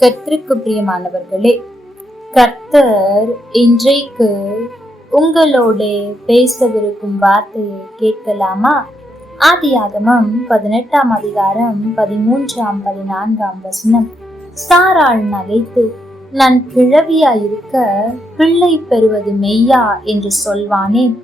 கர்த்தருக்கு பிரியமானவர்களே கர்த்தர் இன்றைக்கு உங்களோட பேசவிருக்கும் வார்த்தையை கேட்கலாமா? ஆதியாகமம் பதினெட்டாம் அதிகாரம் பதிமூன்றாம் பதினான்காம் வசனம். சாராள் நகைத்து நான் கிழவியாயிருக்க பிள்ளை பெறுவது மெய்யா? என்று சொல்வானேன்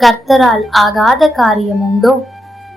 கர்த்தரால் ஆகாத காரியம் உண்டோ?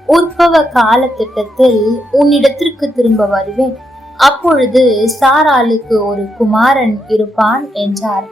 உற்பவ கால திட்டத்தில் உன்னிடத்திற்கு திரும்ப வருவேன். அப்பொழுது சாராளுக்கு ஒரு குமாரன் இருப்பான் என்றார்.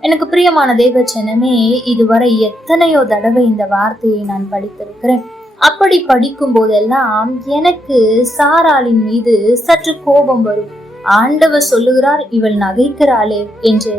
எனக்கு பிரியமான தேவச்சனமே இதுவரை எத்தனையோ தடவை இந்த வார்த்தையை நான் படித்திருக்கிறேன். அப்படி படிக்கும் போதெல்லாம் எனக்கு சாராளின் மீது சற்று கோபம் வரும். ஆண்டவர் சொல்லுகிறார் இவள் நகைக்கிறாளே என்று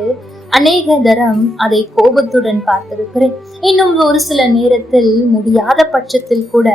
அநேக தரம் அதை கோபத்துடன் பார்த்திருக்கிறேன். இன்னும் ஒரு சில நேரத்தில் முடியாத பட்சத்தில் கூட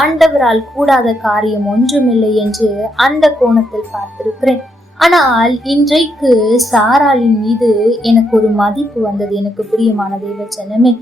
ஆண்டவரால் கூடாத காரியம் ஒன்றுமில்லை என்று அந்த கோணத்தில் பார்த்திருக்கிறேன். ஆனால் இன்றைக்கு சாராளின் மீது எனக்கு ஒரு மதிப்பு வந்தது எனக்கு பிரியமான தேவச்சனமே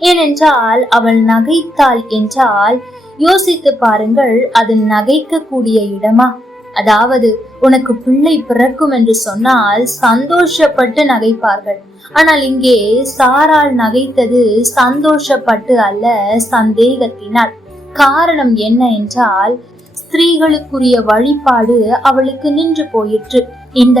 ஏனென்றால் அவள் நகைத்தாள் என்றால் யோசித்து பாருங்கள் அது நகைக்கக்கூடிய இடமா? அதாவது உனக்கு பிள்ளை பிறக்கும் என்று சொன்னால் சந்தோஷப்பட்டு நகைப்பார்கள். ஆனால் இங்கே சாரால் நகைத்தது சந்தோஷப்பட்டு அல்ல சந்தேகத்தினால். காரணம் என்ன என்றால் ஸ்திரீகளுக்குரிய வழிபாடு அவளுக்கு நின்று போயிற்று. இந்த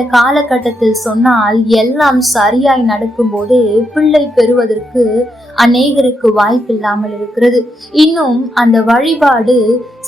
காலகட்டத்தில் சொன்னால் எல்லாம் சரியாய் நடக்கும் போதே பிள்ளை பெறுவதற்கு அநேகருக்கு வாய்ப்பில்லாமல் இருக்கிறது. இன்னும் அந்த வழிபாடு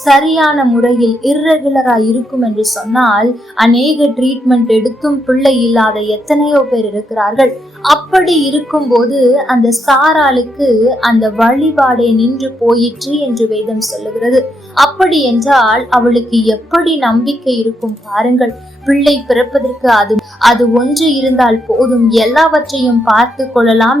சரியான முறையில் இர்ரெகுலரா இருக்கும் என்று சொன்னால் அநேக ட்ரீட்மெண்ட் எடுத்தும் பிள்ளை இல்லாத எத்தனையோ பேர் இருக்கிறார்கள். அப்படி இருக்கும்போது அந்த சாராளுக்கு அந்த வழிபாடே நின்று போயிற்று என்று வேதம் சொல்லுகிறது. அப்படி என்றால் அவளுக்கு எப்படி நம்பிக்கை இருக்கும் பாருங்கள். பிள்ளை பார்ப்பதற்கு அது அது ஒன்று இருந்தால் போதும். எல்லாவற்றையும் பார்த்து கொள்ளலாம்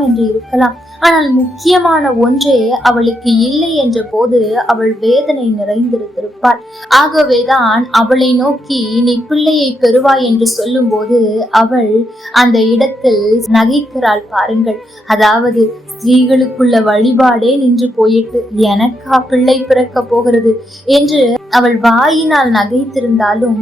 என்று இருக்கலாம். ஆனால் முக்கியமான ஒன்றே அவளுக்கு இல்லை என்ற போது அவள் வேதனை நிறைந்திருந்திருப்பாள். ஆகவேதான் அவளை நோக்கி நீ பிள்ளையை பெறுவாய் என்று சொல்லும்போது அவள் அந்த இடத்தில் நகைக்கிறாள் பாருங்கள். அதாவது ஸ்திரீகளுக்குள்ள வழிபாடே நின்று போயிட்டு எனக்கா பிள்ளை பிறக்க போகிறது என்று அவள் வாயினால் நகைத்திருந்தாலும்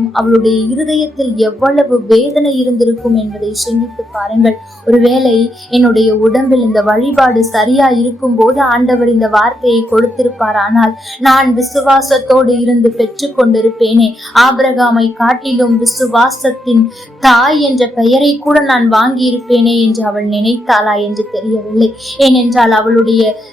அவளுடைய இருதயத்தில் எவ்வளவு வேதனை இருந்திருக்கும் என்பதை சிந்தித்து பாருங்கள். ஒருவேளை என்னுடைய உடம்பில் இந்த வழிபாடு சரியா இருக்கும் போது ஆண்டவர் இந்த வார்த்தையை கொடுத்திருப்பார். ஆனால் நான் விசுவாசத்தோடு இருந்து பெற்று கொண்டிருப்பேனே. ஆபிரகாமை காட்டிலும் விசுவாசத்தின் தாய் என்ற பெயரை கூட நான் வாங்கியிருப்பேனே என்று அவள் நினைத்தாளா என்று தெரியவில்லை. ஏனென்றால் அவளுடைய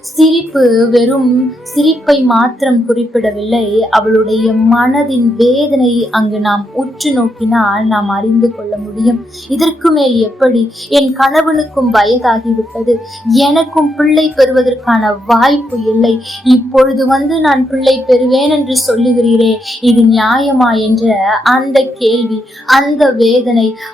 சிரிப்பு வெறும் சிரிப்பை மாத்திரம் குறிப்பிடவில்லை. அவளுடைய மனதின் வேதனையை அங்கு நாம் உற்று நோக்கினால் நாம் அறிந்து கொள்ள முடியும். இதற்கு மேல் எப்படி என் கணவனுக்கும் வயதாகிவிட்டது. எனக்கு எனக்கும் பிள்ளை பெறுவதற்கான வாய்ப்பு இல்லை. இப்பொழுது வந்து நான் பிள்ளை பெறுவேன் என்று சொல்லுகிறீரே இது நியாயமா என்ற அந்த கேள்வி அந்த வேதனை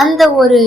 அந்த ஒரு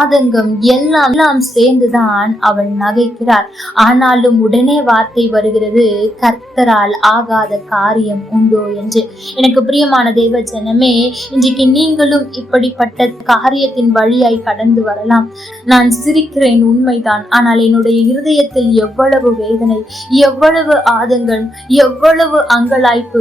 ஆதங்கம் எல்லாம் எல்லாம் சேர்ந்துதான் அவள் நகைக்கிறார் ஆனாலும் உடனே வார்த்தை வருகிறது கர்த்தரால் ஆகாத காரியம் உண்டோ என்று. எனக்கு பிரியமான தேவ ஜனமே இன்றைக்கு நீங்களும் இப்படிப்பட்ட காரியத்தின் வழியாய் கடந்து வரலாம். நான் சிரிக்கிறேன் உண்மைதான் ஆனால் என்னுடைய இருதயத்தில் எவ்வளவு வேதனை எவ்வளவு ஆதங்கம் எவ்வளவு அங்கலாய்ப்பு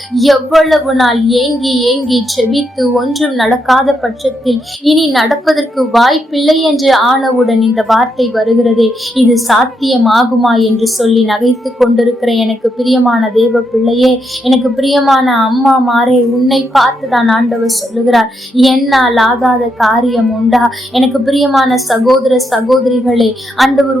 எவ்வளவு நாள் ஏங்கி ஏங்கி செபித்து ஒன்றும் நடக்காத பட்சத்தில் இனி நடப்பதற்கு வாய்ப்பில்லை என்று ஆனவுடன் இந்த வார்த்தை வருகிறதே. இது சாத்தியமாகுமா என்று சொல்லி நகைத்து கொண்டிருக்கிற எனக்கு பிரியமான தேவ பிள்ளையே எனக்கு பிரியமான அம்மா மாறே உன்னை பார்த்துதான் ஆண்டவர் சொல்லுகிறார். என்னால் ஆகாத காரியம் உண்டா? எனக்கு பிரியமான சகோதர சகோதரிகளே ஆண்டவர்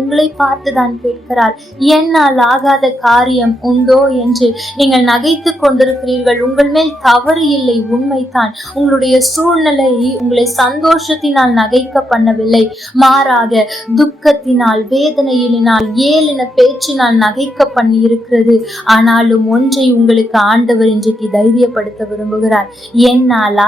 உங்களை பார்த்து பார்த்துதான் கேட்கிறார் என்னால் ஆகாத காரியம் உண்டோ என்று நீங்கள் நகைத்து கொண்டிருக்கிறீர்கள். உங்கள் மேல் தவறு இல்லை உண்மைதான். உங்களுடைய சூழ்நிலை உங்களை சந்தோஷத்தினால் நகைக்க பண்ணவில்லை. மாறாக துக்கத்தினால் வேதனையினால் ஏளின பேச்சினால் நகைக்க பண்ணி இருக்கிறது ஆனாலும் ஒன்றை உங்களுக்கு ஆண்டவர் இன்றைக்கு தைரியப்படுத்த விரும்புகிறார். என்னால்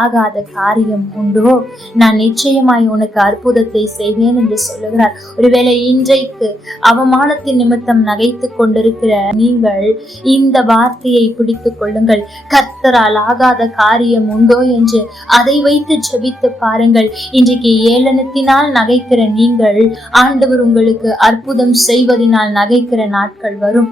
ஆகாத காரியம் உண்டோ? நான் நிச்சயமாய் உனக்கு அற்புதத்தை செய்வேன் என்று சொல்லுகிறார். ஒருவேளை இன்றைக்கு அவமானத்தின் நிமித்தம் நகைத்து கொண்டிருக்கிற நீங்கள் இந்த வார்த்தையை பிடித்துக் கொள்ளுங்கள். கர்த்தரால் ஆகாத காரியம் உண்டோ என்று அதை வைத்து ஜெபித்து பாருங்கள். இன்றைக்கு ஏளனத்தினால் நகைக்கிற நீங்கள் ஆண்டவர் உங்களுக்கு அற்புதம் செய்வதினால் நகைக்கிற நாட்கள் வரும்.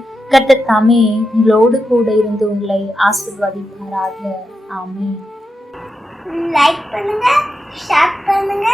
கட்டத்தாமே உங்களோடு கூட இருந்து உங்களை ஆசிர்வதிப்பாராக. ஆமே லைக் பண்ணுங்க ஷேர் பண்ணுங்க.